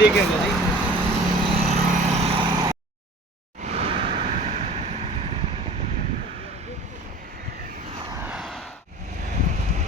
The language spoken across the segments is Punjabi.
ਲੈ ਕੇ ਆਉਂਦੇ ਜੀ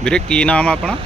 ਵੀਰੇ ਕੀ ਨਾਮ ਆ ਆਪਣਾ?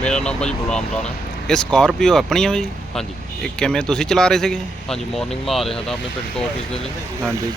ਮੇਰਾ ਨਾਮ ਭਾਜੀ ਗੁਲਾਮ ਰਾਣਾ ਇਹ ਸਕਾਰਪੀਓ ਆਪਣੀ ਆ ਜੀ ਹਾਂਜੀ। ਇਹ ਕਿਵੇਂ ਤੁਸੀਂ ਚਲਾ ਰਹੇ ਸੀਗੇ? ਹਾਂਜੀ ਮਾਰਨਿੰਗ ਮੈਂ ਆ ਰਿਹਾ ਤਾਂ ਆਪਣੇ ਪਿੰਡ ਤੋਂ ਆਫਿਸ ਦੇ ਲਈ। ਹਾਂਜੀ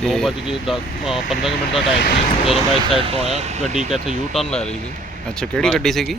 ਦੋ ਤੇ ਵੱਜ ਕੇ ਦਸ ਅ, 15 ਕੁ ਮਿੰਟ ਦਾ ਟਾਈਮ ਸੀ। ਜਦੋਂ ਮੈਂ ਇਸ ਸਾਈਡ ਤੋਂ ਆਇਆ ਗੱਡੀ ਇੱਕ ਇੱਥੇ ਯੂ ਟਰਨ ਲੈ ਰਹੀ ਸੀ। ਅੱਛਾ ਕਿਹੜੀ ਗੱਡੀ ਸੀਗੀ?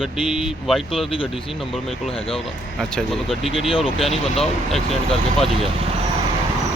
ਗੱਡੀ ਵਾਈਟ ਕਲਰ ਦੀ ਗੱਡੀ ਸੀ ਨੰਬਰ ਮੇਰੇ ਕੋਲ ਹੈਗਾ ਉਹਦਾ। ਅੱਛਾ ਜੀ। ਮਤਲਬ ਗੱਡੀ ਕਿਹੜੀ ਆ ਉਹ ਰੁਕਿਆ ਨਹੀਂ ਬੰਦਾ ਉਹ ਐਕਸੀਡੈਂਟ ਕਰਕੇ ਭੱਜ ਗਿਆ।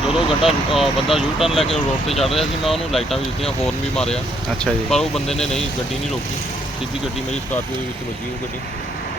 ਜਦੋਂ ਗੱਡਾ ਅ, ਬੰਦਾ ਯੂ ਟਰਨ ਲੈ ਕੇ ਰੋਡ ਤੇ ਚੜ ਰਿਹਾ ਸੀ ਮੈਂ ਉਹਨੂੰ ਲਾਈਟਾਂ ਵੀ ਦਿੱਤੀਆਂ ਹੌਰਨ ਵੀ ਮਾਰਿਆ। ਅੱਛਾ ਜੀ। ਪਰ ਉਹ ਬੰਦੇ ਨੇ ਨਹੀਂ ਗੱਡੀ ਨਹੀਂ ਰੋਕੀ। ਸਿੱਧੀ ਗੱਡੀ ਮੇਰੀ ਸਕਾਰਪੀਓ ਦੇ ਵਿੱਚ ਵੱਜੀ ਉਹ ਗੱਡੀ।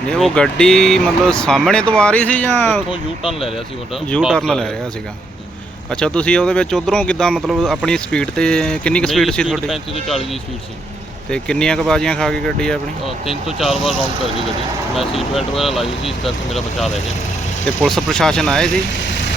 ਨਹੀਂ ਉਹ ਗੱਡੀ ਮਤਲਬ ਸਾਹਮਣੇ ਤੋਂ ਆ ਰਹੀ ਸੀ ਜਾਂ ਉੱਥੋਂ ਯੂ ਟਰਨ ਲੈ ਰਿਹਾ ਸੀ ਬੰਦਾ ਯੂ ਟਰਨ ਲੈ ਰਿਹਾ। ਸੀਗਾ। ਅੱਛਾ ਤੁਸੀਂ ਉਹਦੇ ਵਿੱਚ ਉਧਰੋਂ ਕਿੱਦਾਂ ਮਤਲਬ ਆਪਣੀ ਸਪੀਡ ਤੇ ਕਿੰਨੀ ਕੁ ਸਪੀਡ ਸੀ ਤੁਹਾਡੀ? 35 ਤੋਂ 40 ਦੀ ਸਪੀਡ ਸੀ। ਤੇ ਕਿੰਨੀਆਂ ਕੁ ਬਾਜ਼ੀਆਂ ਖਾ ਗਈ ਗੱਡੀ ਆਪਣੀ? ਅ, ਤਿੰਨ ਤੋਂ ਚਾਰ ਵਾਰ ਰਾਉਂਡ ਕਰ ਗਈ ਗੱਡੀ। ਮੈਂ ਸੀਟ ਬੈਲਟ ਵਗੈਰਾ ਲਾਈ ਸੀ ਇਸ ਕਰਕੇ ਮੇਰਾ ਬਚਾਅ ਰਹਿ ਗਿਆ। ਤੇ ਪੁਲਿਸ ਪ੍ਰਸ਼ਾਸਨ ਆਏ ਸੀ?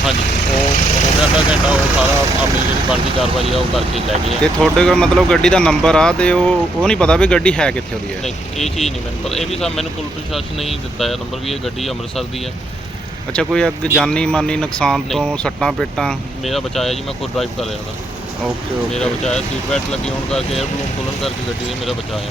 ਹਾਂਜੀ। ਉਹ ਹੋ ਗਿਆ ਅੱਧਾ ਘੰਟਾ ਉਹ ਸਾਰਾ ਆਪਣੀ ਜਿਹੜੀ ਬਣਦੀ ਕਾਰਵਾਈ ਆ ਉਹ ਕਰਕੇ ਲੈ ਗਏ ਆ। ਤੇ ਤੁਹਾਡੇ ਕੋਲ ਮਤਲਬ ਗੱਡੀ ਦਾ ਨੰਬਰ ਆ ਤੇ ਉਹ ਉਹ ਨਹੀਂ ਪਤਾ ਵੀ ਗੱਡੀ ਹੈ ਕਿੱਥੇ ਦੀ ਹੈ? ਨਹੀਂ ਇਹ ਚੀਜ਼ ਨਹੀਂ ਮੈਨੂੰ ਪਤਾ। ਇਹ ਵੀ ਸਾ ਮੈਨੂੰ ਪੁਲਿਸ ਪ੍ਰਸ਼ਾਸਨ ਨੇ ਹੀ ਦਿੱਤਾ ਹੈ ਨੰਬਰ ਵੀ ਇਹ ਗੱਡੀ ਅੰਮ੍ਰਿਤਸਰ ਦੀ ਹੈ। ਅੱਛਾ ਕੋਈ ਅੱਗ ਜਾਨੀ ਮਾਨੀ ਨੁਕਸਾਨ ਤੋਂ ਸੱਟਾਂ ਪੇਟਾਂ ਮੇਰਾ ਬਚਾਇਆ ਜੀ ਮੈਂ ਖੁਦ ਡਰਾਈਵ ਕਰ ਰਿਹਾ ਹਾਂ। ਓਕੇ ਮੇਰਾ ਓਕੇ ਬਚਾਇਆ ਸੀਟ ਬੈਲਟ ਲੱਗੀ ਹੋਣ ਕਰਕੇ 에ਅਰ ਬਲੂਨ ਖੋਲਣ ਕਰਕੇ ਗੱਡੀ ਦੇ ਮੇਰਾ ਬਚਾਇਆ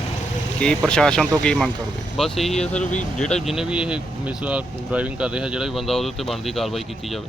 ਕੀ ਪ੍ਰਸ਼ਾਸਨ ਤੋਂ ਕੀ ਮੰਗ ਕਰਦੇ? ਬਸ ਇਹੀ ਹੈ ਸਰ ਵੀ ਜਿਹੜਾ ਜਿਹਨੇ ਵੀ ਇਹ ਮਿਸ ਡਰਾਈਵਿੰਗ ਕਰ ਰਿਹਾ ਜਿਹੜਾ ਵੀ ਬੰਦਾ ਉਹਦੇ ਉੱਤੇ ਬਣਦੀ ਕਾਰਵਾਈ ਕੀਤੀ ਜਾਵੇ।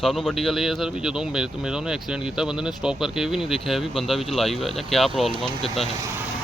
ਸਭ ਤੋਂ ਵੱਡੀ ਗੱਲ ਇਹ ਹੈ ਸਰ ਵੀ ਜਦੋਂ ਮੇਰੇ ਤੋਂ ਮੇਰਾ ਉਹਨੇ ਐਕਸੀਡੈਂਟ ਕੀਤਾ ਬੰਦੇ ਨੇ ਸਟਾਪ ਕਰਕੇ ਇਹ ਵੀ ਨਹੀਂ ਦੇਖਿਆ ਵੀ ਬੰਦਾ ਵਿੱਚ ਲਾਈਵ ਹੈ ਜਾਂ ਕਿਆ ਪ੍ਰੋਬਲਮ ਆ ਉਹਨੂੰ ਕਿੱਦਾਂ ਹੈ।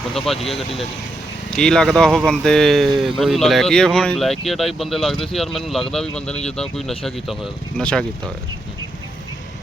ਬੰਦਾ ਭੱਜ ਗਿਆ ਗੱਡੀ ਲੈ ਕੇ। ਕੀ ਲੱਗਦਾ ਉਹ ਬੰਦੇ ਕੋਈ ਬਲੈਕ ਹੀ ਹੋਣੇ? ਬਲੈਕ ਹੀ ਟਾਈਪ ਬੰਦੇ ਲੱਗਦੇ ਸੀ ਯਾਰ ਮੈਨੂੰ ਲੱਗਦਾ ਵੀ ਬੰਦੇ ਨੇ ਜਿੱਦਾਂ ਕੋਈ ਨਸ਼ਾ ਕੀਤਾ ਹੋਇਆ। ਨਸ਼ਾ ਕੀਤਾ ਹੋਇਆ।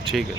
ਠੀਕ ਹੈ।